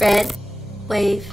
Red Wave.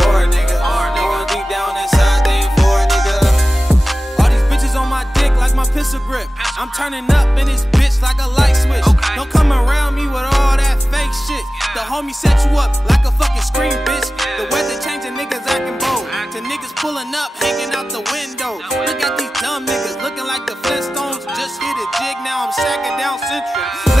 Pistol grip. I'm turning up in this bitch like a light switch. Don't come around me with all that fake shit. The homie set you up like a fucking screen, bitch. The weather changing, niggas acting bold. To niggas pulling up, hanging out the window. Look at these dumb niggas looking like the Flintstones. Uh-huh. Just hit a jig, now I'm sacking down Central.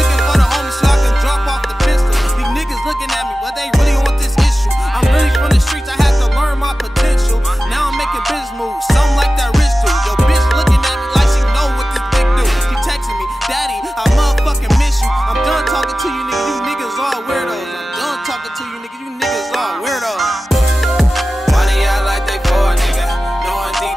you niggas are.